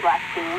Black Team.